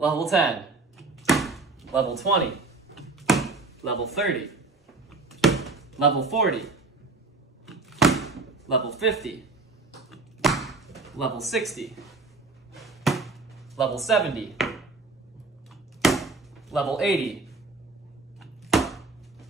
level 10, level 20, level 30, level 40, level 50, level 60, level 70, level 80,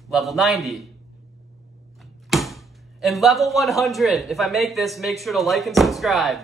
level 90, and level 100. If I make this, make sure to like and subscribe.